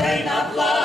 chain of love.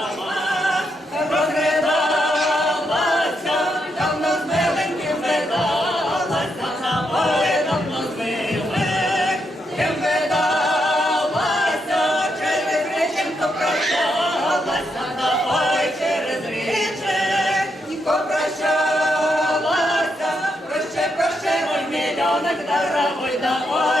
Ой, здоровой, давай.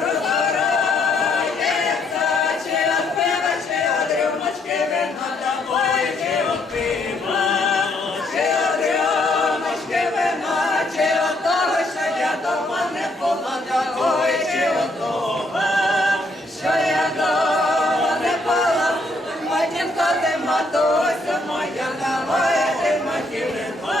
дівка, ти матуся моя, давай ти матірина,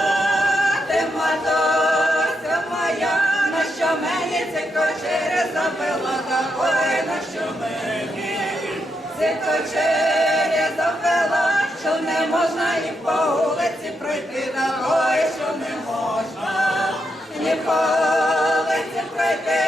ти матуся моя, на що мені ця кочеря забила, давай на що мені ця кочеря забила, що не можна і по вулиці пройти, давай, що не можна, ні по вулиці пройти.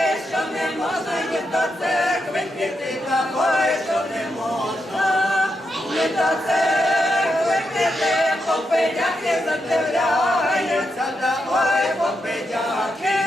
попидяки задивляються, да ой, попидяки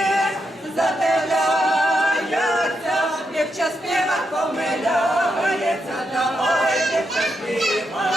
задивляються, дівча співа помиляється, та ой, дівча співа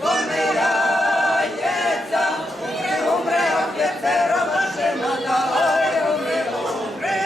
помиляється, умри, умри, офіцера машина, да ой, умри, умри,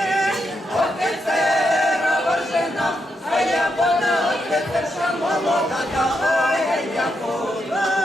офіцера машина, а я вона офіцерша молода, та ой, я буду.